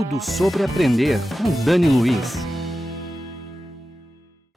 Tudo sobre aprender com Dani Luiz.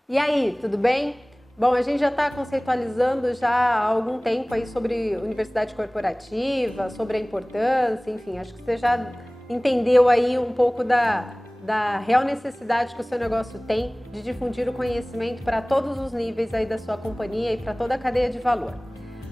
E aí, tudo bem? Bom, a gente já está conceitualizando já há algum tempo aí sobre universidade corporativa, sobre a importância, enfim, acho que você já entendeu aí um pouco da, da real necessidade que o seu negócio tem de difundir o conhecimento para todos os níveis aí da sua companhia e para toda a cadeia de valor.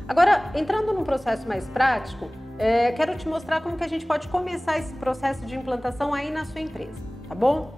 Agora, entrando num processo mais prático, é, quero te mostrar como que a gente pode começar esse processo de implantação aí na sua empresa, tá bom?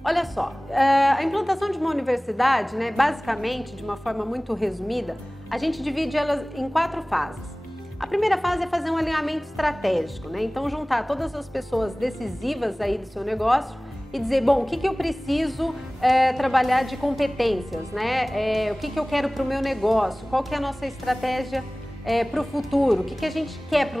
Olha só, é, a implantação de uma universidade, né, basicamente, de uma forma muito resumida, a gente divide elas em quatro fases. A primeira fase é fazer um alinhamento estratégico, né? Então juntar todas as pessoas decisivas aí do seu negócio e dizer, bom, o que, que eu preciso é, trabalhar de competências, né? É, o que, que eu quero para o meu negócio, qual que é a nossa estratégia é, para o futuro, o que, que a gente quer para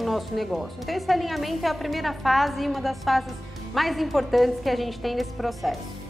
o nosso negócio. Então, esse alinhamento é a primeira fase e uma das fases mais importantes que a gente tem nesse processo.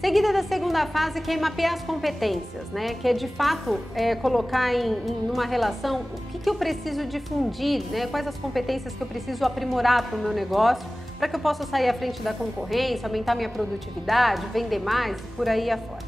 Seguida da segunda fase, que é mapear as competências, né? que é de fato é, colocar em, em uma relação o que, que eu preciso difundir, né? quais as competências que eu preciso aprimorar para o meu negócio, para que eu possa sair à frente da concorrência, aumentar minha produtividade, vender mais e por aí afora.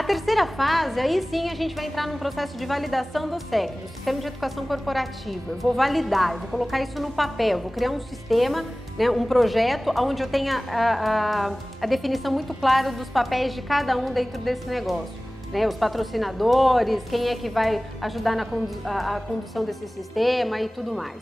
A terceira fase, aí sim a gente vai entrar num processo de validação do SEC, do Sistema de Educação Corporativa. Eu vou validar, eu vou colocar isso no papel, vou criar um sistema, né, um projeto onde eu tenha a, a, a definição muito clara dos papéis de cada um dentro desse negócio. Né, os patrocinadores, quem é que vai ajudar na condu a, a condução desse sistema e tudo mais.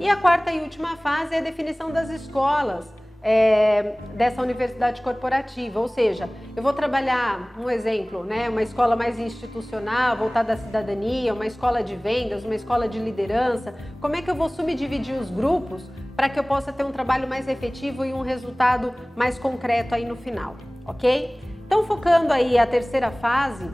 E a quarta e última fase é a definição das escolas, é, dessa universidade corporativa, ou seja, eu vou trabalhar, um exemplo, né, uma escola mais institucional, voltada à cidadania, uma escola de vendas, uma escola de liderança, como é que eu vou subdividir os grupos para que eu possa ter um trabalho mais efetivo e um resultado mais concreto aí no final, ok? Então, focando aí a terceira fase,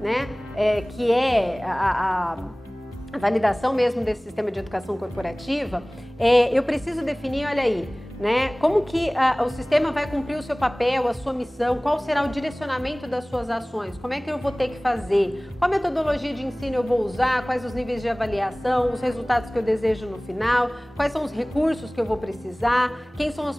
né, é, que é a, a a validação mesmo desse sistema de educação corporativa, é, eu preciso definir, olha aí, né? Como que a, o sistema vai cumprir o seu papel, a sua missão? Qual será o direcionamento das suas ações? Como é que eu vou ter que fazer? Qual metodologia de ensino eu vou usar? Quais os níveis de avaliação? Os resultados que eu desejo no final? Quais são os recursos que eu vou precisar? Quem são as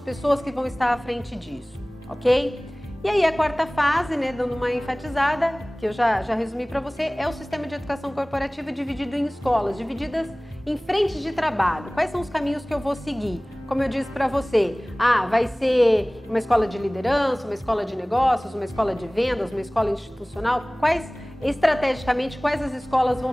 pessoas que vão estar à frente disso? Ok? E aí a quarta fase, né, dando uma enfatizada, que eu já, já resumi para você, é o sistema de educação corporativa dividido em escolas, divididas em frentes de trabalho. Quais são os caminhos que eu vou seguir? Como eu disse para você, ah, vai ser uma escola de liderança, uma escola de negócios, uma escola de vendas, uma escola institucional. Quais, estrategicamente, quais as escolas vão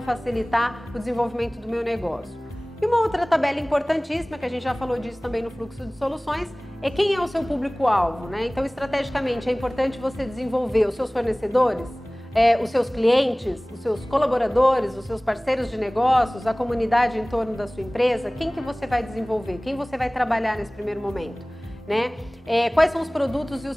facilitar o desenvolvimento do meu negócio? E uma outra tabela importantíssima, que a gente já falou disso também no fluxo de soluções, é quem é o seu público-alvo. Né? Então, estrategicamente, é importante você desenvolver os seus fornecedores, é, os seus clientes, os seus colaboradores, os seus parceiros de negócios, a comunidade em torno da sua empresa, quem que você vai desenvolver, quem você vai trabalhar nesse primeiro momento. Né? É, quais são os produtos e os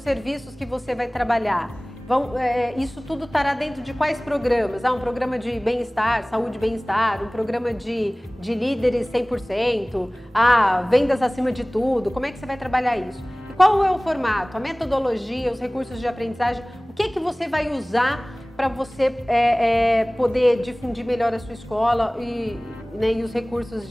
serviços que você vai trabalhar? Vão, é, isso tudo estará dentro de quais programas? Ah, um programa de bem-estar, saúde e bem-estar, um programa de, de líderes 100%, ah, vendas acima de tudo. Como é que você vai trabalhar isso? E qual é o formato, a metodologia, os recursos de aprendizagem? O que é que você vai usar para você é, é, poder difundir melhor a sua escola e, né, e os recursos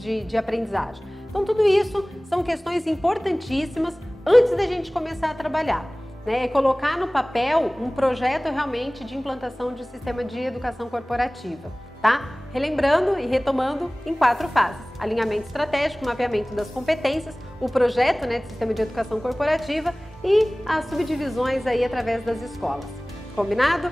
de, de aprendizagem? Então, tudo isso são questões importantíssimas antes da gente começar a trabalhar né, é colocar no papel um projeto realmente de implantação de sistema de educação corporativa, tá? Relembrando e retomando em quatro fases: alinhamento estratégico, mapeamento das competências, o projeto né, de sistema de educação corporativa e as subdivisões aí através das escolas. Combinado?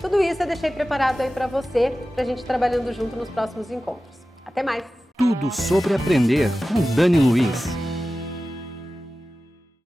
Tudo isso eu deixei preparado aí para você, para a gente trabalhando junto nos próximos encontros. Até mais! Tudo sobre aprender com Dani Luiz.